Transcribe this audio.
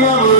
never